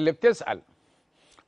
اللي بتسأل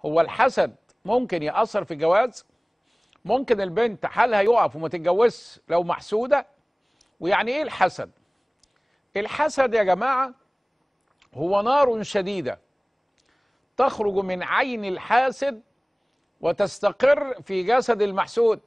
هو الحسد ممكن يأثر في الجواز ممكن البنت حالها يقف وما تتجوزش لو محسودة؟ ويعني إيه الحسد؟ الحسد يا جماعة هو نار شديدة تخرج من عين الحاسد وتستقر في جسد المحسود.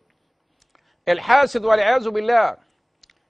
الحاسد والعياذ بالله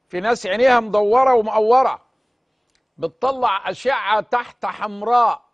في ناس عينيها مدورة ومقورة بتطلع أشعة تحت حمراء.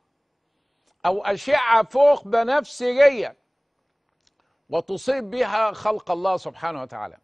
أو أشعة فوق بنفسجية وتصيب بها خلق الله سبحانه وتعالى.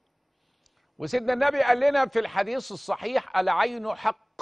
وسيدنا النبي قال لنا في الحديث الصحيح العين حق.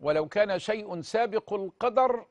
ولو كان شيء سابق القدر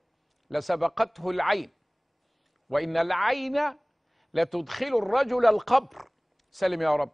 لسبقته العين. وإن العين لتدخل الرجل القبر. سلم يا رب.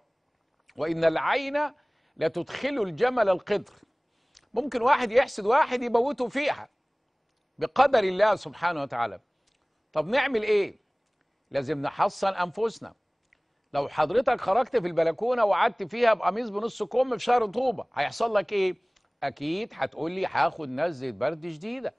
وإن العين لتدخل الجمل القدر. ممكن واحد يحسد واحد يموته فيها. بقدر الله سبحانه وتعالى. طب نعمل إيه؟ لازم نحصن أنفسنا. لو حضرتك خرجت في البلكونة وقعدت فيها بقميص بنص كم في شهر طوبة هيحصل لك إيه؟ أكيد هتقول لي هاخد نزله برد شديده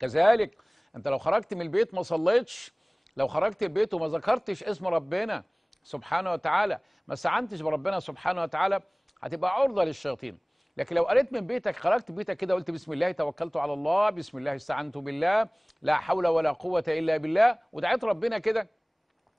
كذلك أنت لو خرجت من البيت ما صليتش لو خرجت البيت وما ذكرتش اسم ربنا سبحانه وتعالى ما استعنتش بربنا سبحانه وتعالى هتبقى عرضة للشياطين. لكن لو قريت من بيتك خرجت بيتك كده قلت بسم الله توكلت على الله بسم الله استعنت بالله لا حول ولا قوة إلا بالله ودعيت ربنا كده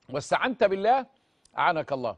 واستعنت بالله أعانك الله.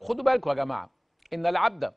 خدوا بالكم يا جماعة إن العبد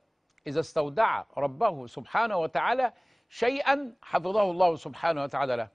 إذا استودع ربه سبحانه وتعالى شيئا حفظه الله سبحانه وتعالى له.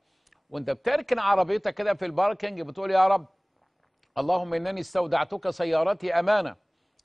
وأنت بتركن عربيتك كده في الباركنج بتقول يا رب اللهم إنني استودعتك سيارتي أمانة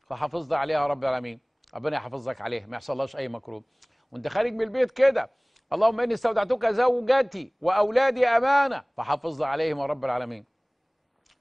فحافظت عليها رب العالمين. ربنا يحفظك عليه ما يحصلهاش أي مكروه. وأنت خارج من البيت كده اللهم إني استودعتك زوجتي وأولادي أمانة فحافظ عليهم يا رب العالمين.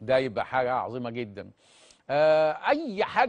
ده يبقى حاجة عظيمة جدا. آه أي حاجة